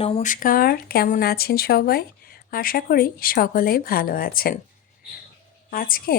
নমস্কার, কেমন আছেন সবাই? আশা করি সকলেই ভালো আছেন। আজকে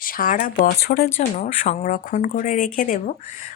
সারা বছরের জন্য সংরক্ষণ করে রেখে দেব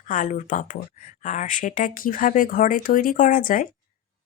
আলুর পাঁপড়। আর সেটা কীভাবে ঘরে তৈরি করা যায়,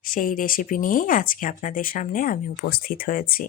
সেই রেসিপি নিয়েই আজকে আপনাদের সামনে আমি উপস্থিত হয়েছি।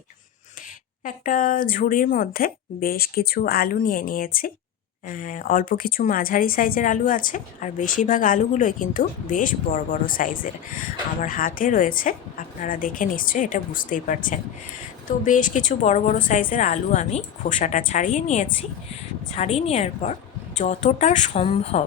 একটা ঝুড়ির মধ্যে বেশ কিছু আলু নিয়ে নিয়েছি। অল্প কিছু মাঝারি সাইজের আলু আছে আর বেশিরভাগ আলুগুলোই কিন্তু বেশ বড় বড় সাইজের। আমার হাতে রয়েছে, আপনারা দেখে নিশ্চয়ই এটা বুঝতেই পারছেন। তো বেশ কিছু বড় বড় সাইজের আলু আমি খোসাটা ছাড়িয়ে নিয়েছি। ছাড়িয়ে নেওয়ার পর যতটা সম্ভব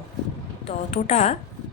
ততটা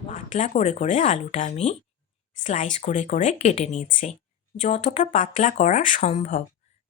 পাতলা করে করে আলুটা আমি স্লাইস করে করে কেটে নিয়েছি। যতটা পাতলা করা সম্ভব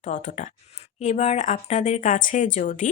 ততটা। এবার আপনাদের কাছে যদি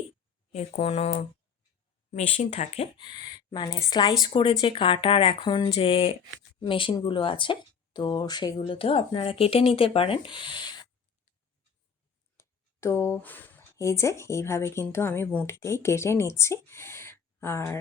কোনো মেশিন থাকে। মানে স্লাইস করে যে কাটার এখন যে মেশিনগুলো আছে, তো সেগুলোতেও আপনারা কেটে নিতে পারেন। তো এই যে, এইভাবে কিন্তু আমি বঁটিতেই কেটে নিচ্ছি। আর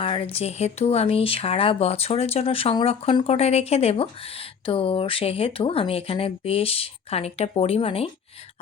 আর যেহেতু আমি সারা বছরের জন্য সংরক্ষণ করে রেখে দেব, তো সেহেতু আমি এখানে বেশ খানিকটা পরিমাণে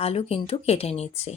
আলু কিন্তু কেটে নিচ্ছি।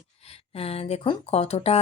দেখুন কতটা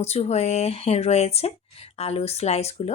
উঁচু হয়ে রয়েছে আলু স্লাইসগুলো।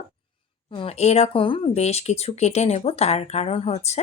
এরকম বেশ কিছু কেটে নেব, তার কারণ হচ্ছে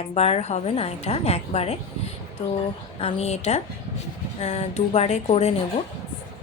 একবার হবে না এটা একবারে। তো আমি এটা দুবারে করে নেব।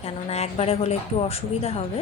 কেননা একবারে হলে একটু অসুবিধা হবে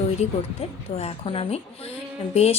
তৈরি করতে। তো এখন আমি বেশ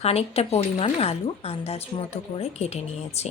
খানিকটা পরিমাণ আলু আন্দাজ মতো করে কেটে নিয়েছি।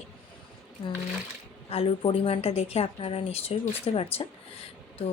আলুর পরিমাণটা দেখে আপনারা নিশ্চয়ই বুঝতে পারছেন। তো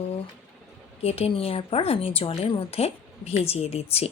কেটে নেওয়ার পর আমি জলের মধ্যে ভিজিয়ে দিচ্ছি।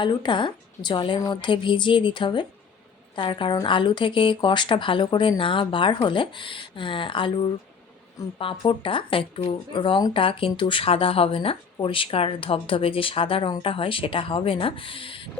আলুটা জলের মধ্যে ভিজিয়ে দিতে হবে। তার কারণ আলু থেকে কষটা ভালো করে না বার হলে আলুর পাঁপড়টা একটু রঙটা কিন্তু সাদা হবে না। পরিষ্কার ধবধবে যে সাদা রঙটা হয় সেটা হবে না।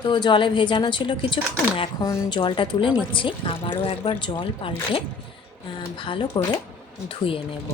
তো জলে ভেজানো ছিল কিছুক্ষণ, এখন জলটা তুলে নিচ্ছি। আবারও একবার জল পাল্টে ভালো করে ধুয়ে নেব।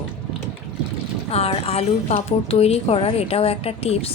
আর আলুর পাঁপড় তৈরি করার এটাও একটা টিপস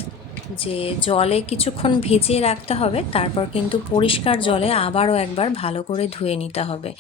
যে জলে কিছুক্ষণ ভিজিয়ে রাখতে হবে, তারপর কিন্তু পরিষ্কার জলে আবারও একবার ভালো করে ধুয়ে নিতে হবে।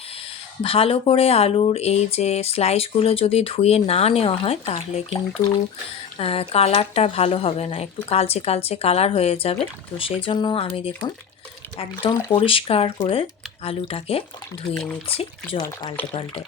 ভালো করে আলুর এই যে স্লাইসগুলো যদি ধুয়ে না নেওয়া হয়, তাহলে কিন্তু কালারটা ভালো হবে না। একটু কালচে কালচে কালার হয়ে যাবে। তো সেই জন্য আমি দেখুন, একদম পরিষ্কার করে আলুটাকে ধুয়ে নিচ্ছি, জল পাল্টে পাল্টে।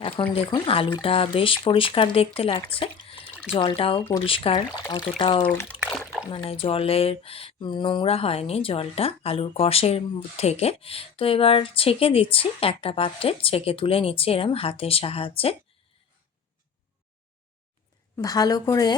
এখন দেখুন, আলুটা বেশ পরিষ্কার দেখতে লাগছে। জলটাও পরিষ্কার, অতটাও মানে জলের নোংরা হয়নি জলটা আলুর কষের থেকে। তো এবার ছেঁকে দিচ্ছি একটা পাত্রে, ছেঁকে তুলে নিচ্ছি এরম হাতের সাহায্যে। ভালো করে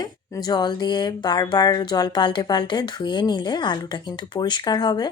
জল দিয়ে বারবার জল পাল্টে পাল্টে ধুয়ে নিলে আলুটা কিন্তু পরিষ্কার হবে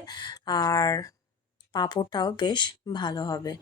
আর পাঁপড়টাও বেশ ভালো হবে।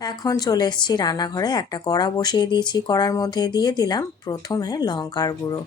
এখন চলে এসেছি রান্নাঘরে। একটা কড়া বসিয়ে দিয়েছি, কড়ার মধ্যে দিয়ে দিলাম প্রথমে লঙ্কার গুঁড়ো।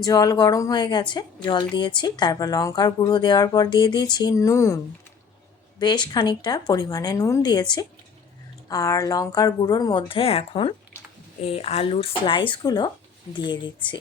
জল গরম হয়ে গেছে, জল দিয়েছি, তারপর লঙ্কার গুঁড়ো দেওয়ার পর দিয়ে দিয়েছি নুন। বেশ খানিকটা পরিমাণে নুন দিয়েছি। আর লঙ্কার গুঁড়োর মধ্যে এখন এই আলুর স্লাইসগুলো দিয়ে দিচ্ছি।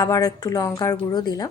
আবার একটু লঙ্কার গুঁড়ো দিলাম।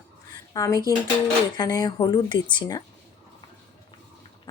আমি কিন্তু এখানে হলুদ দিচ্ছি না।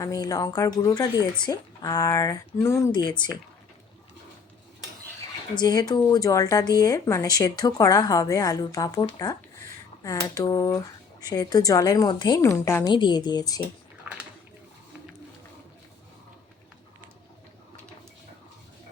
আমি লঙ্কার গুঁড়োটা দিয়েছি আর নুন দিয়েছি। যেহেতু জলটা দিয়ে মানে সেদ্ধ করা হবে আলুর পাঁপড়টা তো সেহেতু জলের মধ্যেই নুনটা আমি দিয়ে দিয়েছি।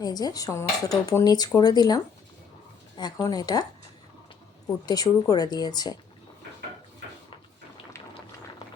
এই যে সমস্তটা উপর নিচ করে দিলাম। এখন এটা ফুটতে শুরু করে দিয়েছে।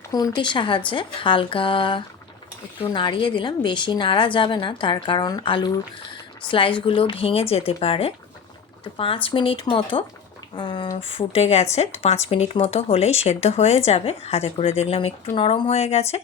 খুন্তির সাহায্যে হালকা একটু নাড়িয়ে দিলাম। বেশি নাড়া যাবে না, তার কারণ আলুর স্লাইসগুলো ভেঙে যেতে পারে। তো পাঁচ মিনিট মতো ফুটে গেছে। পাঁচ মিনিট মতো হলেই সেদ্ধ হয়ে যাবে। হাতে করে দেখলাম একটু নরম হয়ে গেছে।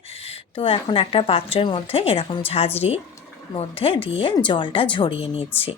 তো এখন একটা পাত্রের মধ্যে এরকম ঝাঁঝরি মধ্যে দিয়ে জলটা ঝরিয়ে নিচ্ছি।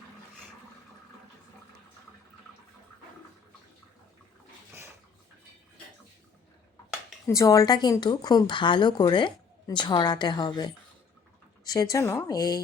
জলটা কিন্তু খুব ভালো করে ঝরাতে হবে। সেজন্য এই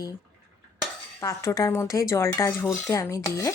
পাত্রটার মধ্যে জলটা ঝরতে আমি দিয়ে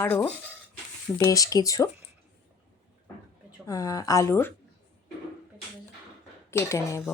আরও বেশ কিছু আলুর কেটে নেব।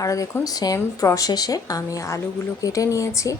আরও দেখুন সেম প্রসেসে আমি আলুগুলো কেটে নিয়েছি।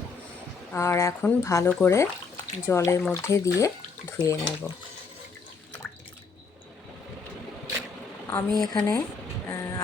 আর এখন ভালো করে জলের মধ্যে দিয়ে ধুয়ে নেব। আমি এখানে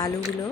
আলুগুলো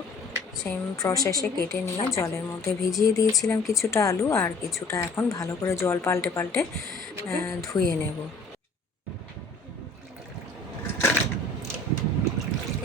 সেম প্রসেসে কেটে নিয়ে জলের মধ্যে ভিজিয়ে দিয়েছিলাম কিছুটা আলু আর কিছুটা এখন ভালো করে জল পাল্টে পাল্টে ধুয়ে নেব।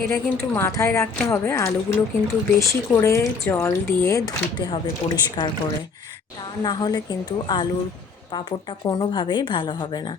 এটা কিন্তু মাথায় রাখতে হবে, আলুগুলো কিন্তু বেশি করে জল দিয়ে ধুতে হবে পরিষ্কার করে। তা না হলে কিন্তু আলুর পাঁপড়টা কোনোভাবেই ভালো হবে না।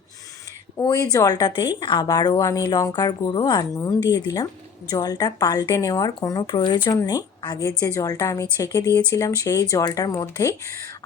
ওই জলটাতেই আবারও আমি লঙ্কার গুঁড়ো আর নুন দিয়ে দিলাম। জলটা পাল্টে নেওয়ার কোনো প্রয়োজন নেই। আগের যে জলটা আমি ছেঁকে দিয়েছিলাম, সেই জলটার মধ্যেই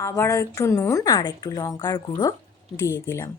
আবারও একটু নুন আর একটু লঙ্কার গুঁড়ো দিয়ে দিলাম।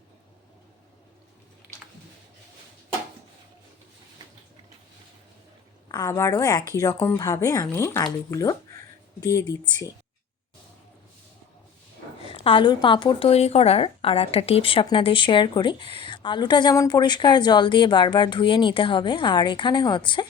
আবারও একই রকমভাবে আমি আলুগুলো দিয়ে দিচ্ছি। আলুর পাঁপড় তৈরি করার আর একটা টিপস আপনাদের শেয়ার করি। আলুটা যেমন পরিষ্কার জল দিয়ে বারবার ধুয়ে নিতে হবে, আর এখানে হচ্ছে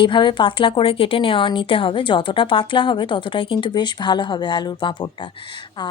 এইভাবে পাতলা করে কেটে নেওয়া, নিতে হবে। যতটা পাতলা হবে, ততটাই কিন্তু বেশ ভালো হবে আলুর পাঁপড়টা।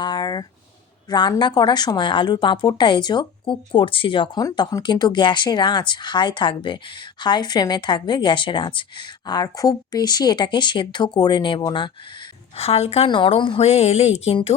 আর রান্না করার সময় আলুর পাঁপড়টা যে কুক করছি যখন, তখন কিন্তু গ্যাসের আঁচ হাই থাকবে, হাই ফ্লেমে থাকবে গ্যাসের আঁচ। আর খুব বেশি এটাকে সেদ্ধ করে নেব না। হালকা নরম হয়ে এলেই কিন্তু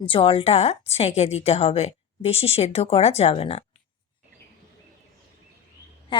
জলটা ছেঁকে দিতে হবে। বেশি সেদ্ধ করা যাবে না।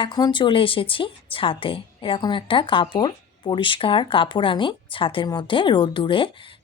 এখন চলে এসেছি ছাতে। এরকম একটা কাপড়, পরিষ্কার কাপড় আমি ছাতের মধ্যে রোদ্দুরে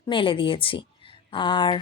মেলে দিয়েছি। আর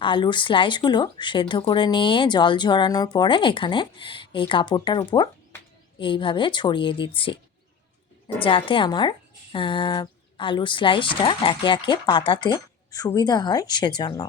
আলুর স্লাইসগুলো সেদ্ধ করে নিয়ে জল ঝরানোর পরে এখানে এই কাপড়টার উপর এইভাবে ছড়িয়ে দিচ্ছি। যাতে আমার আলুর স্লাইসটা একে একে পাতাতে সুবিধা হয় সেজন্য।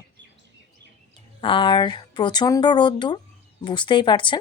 আর প্রচণ্ড রোদ্দুর, বুঝতেই পারছেন?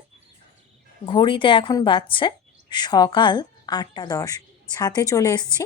ঘড়িতে এখন বাজছে সকাল আটটা দশ। ছাতে চলে এসেছি।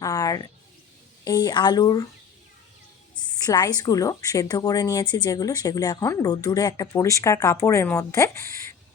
আর এই আলুর স্লাইসগুলো সেদ্ধ করে নিয়েছি যেগুলো, সেগুলো এখন রোদ্দুরে একটা পরিষ্কার কাপড়ের মধ্যে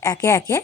একে একে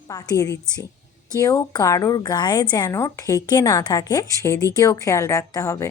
পাতিয়ে দিচ্ছি। কেউ কারোর গায়ে যেন ঠেকে না থাকে, সেদিকেও খেয়াল রাখতে হবে।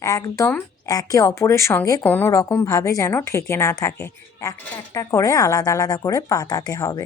একদম একে অপরের সঙ্গে কোনো রকমভাবে যেন ঠেকে না থাকে। একটা একটা করে আলাদা আলাদা করে পাতাতে হবে।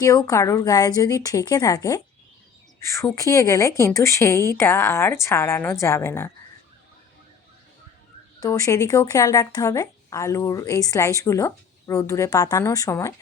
কেউ কারোর গায়ে যদি ঠেকে থাকে, শুকিয়ে গেলে কিন্তু সেইটা আর ছাড়ানো যাবে না। তো সেদিকেও খেয়াল রাখতে হবে। আলুর এই স্লাইসগুলো রোদ্দুরে পাতানোর সময়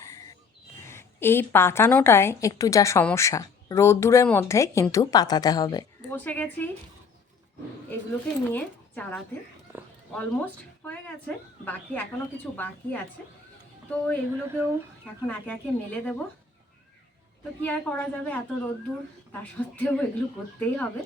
এই পাতানোটায় একটু যা সমস্যা রোদ্দুরের মধ্যে কিন্তু পাতাতে হবে। বসে গেছি। এগুলোকে নিয়ে চালাতে অলমোস্ট হয়ে গেছে বাকি এখনও কিছু বাকি আছে। তো এগুলোকেও এখন একে একে মেলে দেব। তো কি আর করা যাবে এত রোদ্দুর? তা সত্ত্বেও এগুলো করতেই হবে।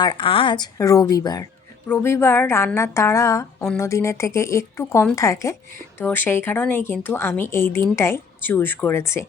আর আজ রবিবার রবিবার রান্নার তাড়া অন্য দিনের থেকে একটু কম থাকে, তো সেই কারণেই কিন্তু আমি এই দিনটাই চুজ করেছি।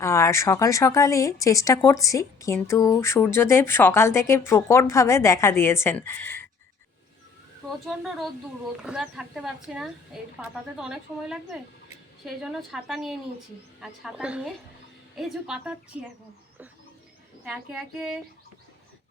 আর সকাল সকালই চেষ্টা করছি, কিন্তু সূর্যদেব সকাল থেকে প্রকটভাবে দেখা দিয়েছেন। প্রচণ্ড রোদ্দুর রোদ্দুর আর থাকতে পারছি না। এই পাতাতে তো অনেক সময় লাগবে, সেই জন্য ছাতা নিয়ে নিয়েছি। আর ছাতা নিয়ে এই যে পাতাচ্ছি এখন। একে একে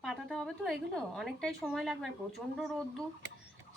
পাতাতে হবে তো এগুলো? অনেকটাই সময় লাগবে, আর প্রচণ্ড রোদ্দুর।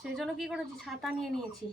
সেই জন্য কী করেছি? ছাতা নিয়ে নিয়েছি।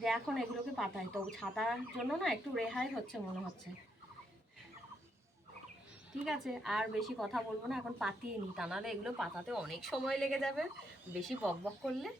যে এখন এগুলোকে পাতাই তো ছাতার জন্য না একটু রেহাই হচ্ছে মনে হচ্ছে। ঠিক আছে, আর বেশি কথা বলব না, এখন পাতিয়ে নিই। তা নাহলে এগুলো পাতাতে অনেক সময় লেগে যাবে। বেশি বক বক করলে।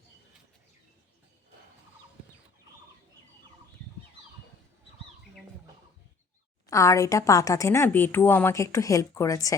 আর এটা পাতাতে না, বেটুও আমাকে একটু হেল্প করেছে।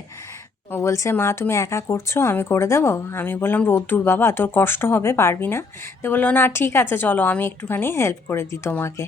ও বলছে, মা, তুমি একা করছ? আমি করে দেবো? আমি বললাম, রোদ্দুর বাবা, তোর কষ্ট হবে, পারবি না? তো বলল, না, ঠিক আছে, চলো, আমি একটুখানি হেল্প করে দিই তোমাকে।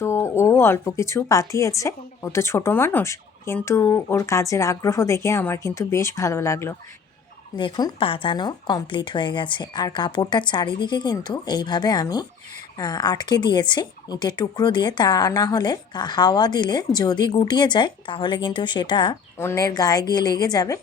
তো ও অল্প কিছু পাতিয়েছে। ও তো ছোট মানুষ, কিন্তু ওর কাজের আগ্রহ দেখে আমার কিন্তু বেশ ভালো লাগল। দেখুন, পাতানো কমপ্লিট হয়ে গেছে। আর কাপড়টার চারিদিকে কিন্তু এইভাবে আমি আটকে দিয়েছি ইটের টুকরো দিয়ে। তা না হলে হাওয়া দিলে যদি গুটিয়ে যায়, তাহলে কিন্তু সেটা অন্যের গায়ে গিয়ে লেগে যাবে।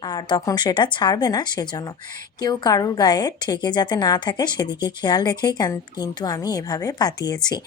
আর তখন সেটা ছাড়বে না সেজন্য। কেউ কারুর গায়ে ঠেকে যাতে না থাকে সেদিকে খেয়াল রেখেই কান- কিন্তু আমি এভাবে পাতিয়েছি।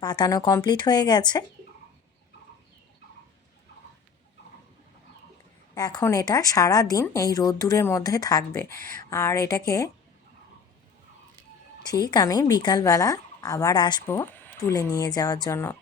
পাতানো কমপ্লিট হয়ে গেছে। এখন এটা সারা দিন এই রোদ্দুরের মধ্যে থাকবে। আর এটাকে ঠিক আমি বিকালবেলা আবার আসব তুলে নিয়ে যাওয়ার জন্য।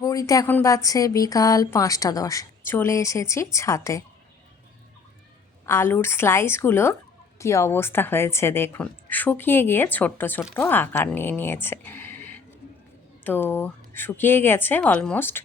ঘড়িতে এখন বাজছে বিকাল পাঁচটা দশ। চলে এসেছি ছাতে আলুর স্লাইসগুলো কি অবস্থা হয়েছে দেখুন। শুকিয়ে গিয়ে ছোট্ট ছোট্ট আকার নিয়ে নিয়েছে। তো শুকিয়ে গেছে অলমোস্ট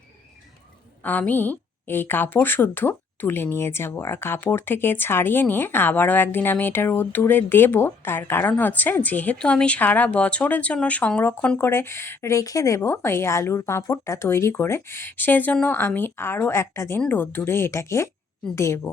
আমি এই কাপড় শুদ্ধ তুলে নিয়ে যাব আর কাপড় থেকে ছাড়িয়ে নিয়ে আবারও একদিন আমি এটা রোদ্দুরে দেব। তার কারণ হচ্ছে যেহেতু আমি সারা বছরের জন্য সংরক্ষণ করে রেখে দেব এই আলুর পাঁপড়টা তৈরি করে, সেজন্য আমি আরও একটা দিন রোদ্দুরে এটাকে দেব।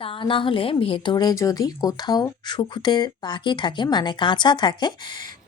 তা না হলে ভেতরে যদি কোথাও শুকুতে বাকি থাকে মানে কাঁচা থাকে,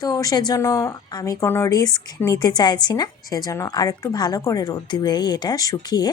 তো সেজন্য আমি কোনো রিস্ক নিতে চাইছি না। সেজন্য আর একটু ভালো করে রোদ্দুরেই এটা শুকিয়ে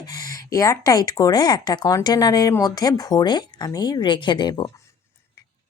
এয়ার টাইট করে একটা কন্টেনারের মধ্যে ভরে আমি রেখে দেব।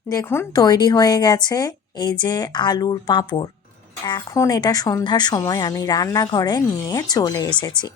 দেখুন, তৈরি হয়ে গেছে এই যে আলুর পাঁপড়। এখন এটা সন্ধ্যার সময় আমি রান্নাঘরে নিয়ে চলে এসেছি।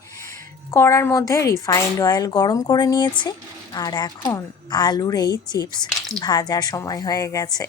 কড়ার মধ্যে রিফাইন্ড অয়েল গরম করে নিয়েছি। আর এখন আলুর এই চিপস ভাজার সময় হয়ে গেছে।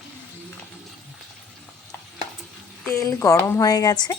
তেল গরম হয়ে গেছে।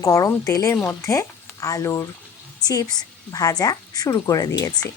গরম তেলের মধ্যে আলুর চিপস ভাজা শুরু করে দিয়েছি।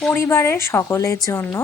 পরিবারের সকলের জন্য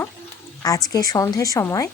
আজকে সন্ধ্যের সময়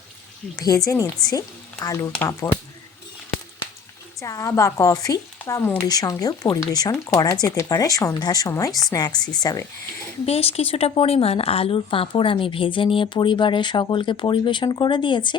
ভেজে নিচ্ছি আলুর পাঁপড়। চা বা কফি বা মুড়ির সঙ্গেও পরিবেশন করা যেতে পারে সন্ধ্যার সময় স্ন্যাক্স হিসাবে। বেশ কিছুটা পরিমাণ আলুর পাঁপড় আমি ভেজে নিয়ে পরিবারের সকলকে পরিবেশন করে দিয়েছি।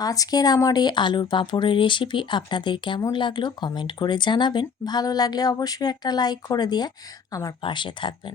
আজকের আমার এই আলুর পাঁপড়ের রেসিপি আপনাদের কেমন লাগল কমেন্ট করে জানাবেন। ভালো লাগলে অবশ্যই একটা লাইক করে দিয়ে আমার পাশে থাকবেন।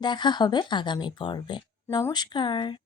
দেখা হবে আগামী পর্বে। নমস্কার।